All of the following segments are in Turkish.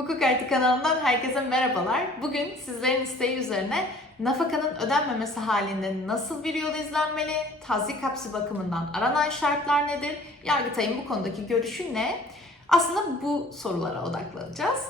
Hukuk Artı kanalından herkese merhabalar. Bugün sizlerin isteği üzerine nafakanın ödenmemesi halinde nasıl bir yol izlenmeli, tazik hapsi bakımından aranan şartlar nedir, Yargıtay'ın bu konudaki görüşü ne? Aslında bu sorulara odaklanacağız.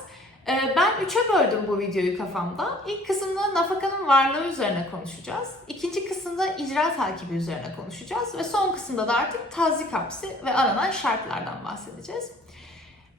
Ee, Ben üçe böldüm bu videoyu kafamda. İlk kısımda nafakanın varlığı üzerine konuşacağız. İkinci kısımda icra takibi üzerine konuşacağız. Ve son kısımda da artık tazik hapsi ve aranan şartlardan bahsedeceğiz.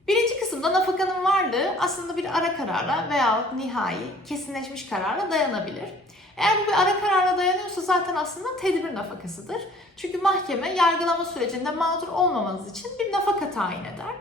Birinci kısımda nafakanın varlığı aslında bir ara karara veya nihai, kesinleşmiş karara dayanabilir. Eğer bu bir ara karara dayanıyorsa zaten aslında tedbir nafakasıdır. Çünkü mahkeme yargılama sürecinde mağdur olmamanız için bir nafaka tayin eder.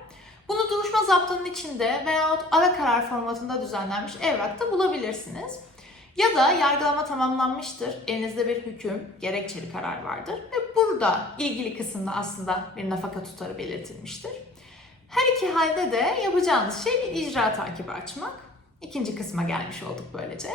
Bunu duruşma zaptının içinde veyahut ara karar formatında düzenlenmiş evrakta bulabilirsiniz. Ya da yargılama tamamlanmıştır, elinizde bir hüküm, gerekçeli karar vardır ve burada ilgili kısımda aslında bir nafaka tutarı belirtilmiştir. Her iki halde de yapacağınız şey bir icra takibi açmak. İkinci kısma gelmiş olduk böylece.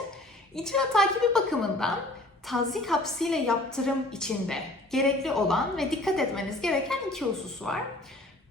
İcra takibi bakımından tazik hapsiyle yaptırım içinde gerekli olan ve dikkat etmeniz gereken iki husus var.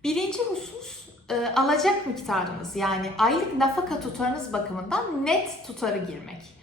Birinci husus e, alacak miktarınız yani aylık nafaka tutarınız bakımından net tutarı girmek.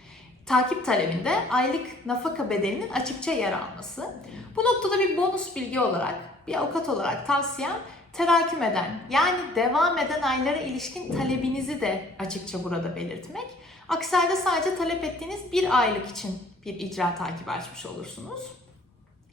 Takip talebinde aylık nafaka bedelinin açıkça yer alması. Bu noktada bir bonus bilgi olarak, bir avukat olarak tavsiyem teraküm eden yani devam eden aylara ilişkin talebinizi de açıkça burada belirtmek. Aksi halde sadece talep ettiğiniz bir aylık için bir icra takibi açmış olursunuz.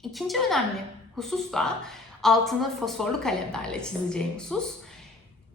İkinci önemli husus da altını fosforlu kalemlerle çizeceğim husus.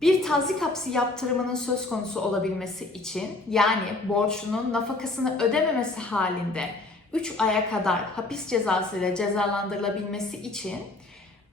Bir tazik hapsi yaptırımının söz konusu olabilmesi için yani borçlunun nafakasını ödememesi halinde 3 aya kadar hapis cezası ile cezalandırılabilmesi için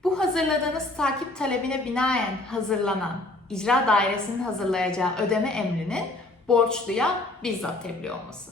bu hazırladığınız takip talebine binaen hazırlanan icra dairesinin hazırlayacağı ödeme emrinin borçluya bizzat tebliğ olması.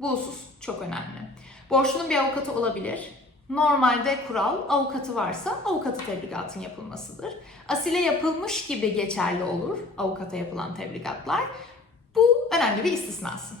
Bu husus çok önemli. Borçlunun bir avukatı olabilir. Normalde kural avukatı varsa avukatı tebligatın yapılmasıdır. Asile yapılmış gibi geçerli olur avukata yapılan tebligatlar. Bu önemli bir istisnası.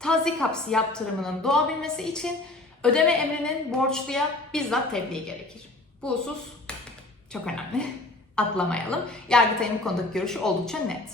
Tazik hapsi yaptırımının doğabilmesi için ödeme emrinin borçluya bizzat tebliği gerekir. Bu husus çok önemli. Atlamayalım. Yargıtay'ın bu konudaki görüşü oldukça net.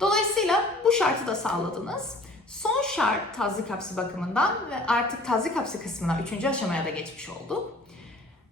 Dolayısıyla bu şartı da sağladınız. Son şart tazik hapsi bakımından ve artık tazik hapsi kısmına üçüncü aşamaya da geçmiş olduk.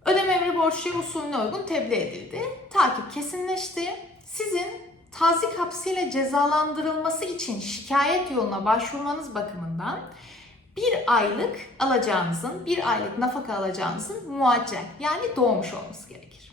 Ödeme emri borçluya usulüne uygun tebliğ edildi. Takip kesinleşti. Sizin tazik hapsiyle cezalandırılması için şikayet yoluna başvurmanız bakımından bir aylık alacağınızın, bir aylık nafaka alacağınızın muaccel yani doğmuş olması gerekir.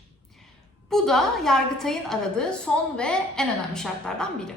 Bu da Yargıtay'ın aradığı son ve en önemli şartlardan biri.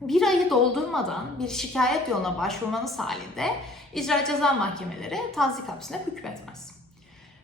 Bir ayı doldurmadan bir şikayet yoluna başvurmanız halinde icra ceza mahkemeleri tazik hapsine hükmetmez.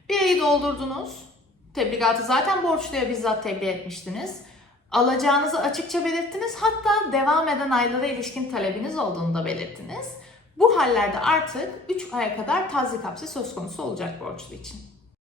Bir ayı doldurdunuz, tebligatı zaten borçluya bizzat tebliğ etmiştiniz. Alacağınızı açıkça belirttiniz, hatta devam eden aylara ilişkin talebiniz olduğunu da belirttiniz. Bu hallerde artık 3 aya kadar tazik hapsi söz konusu olacak borçlu için.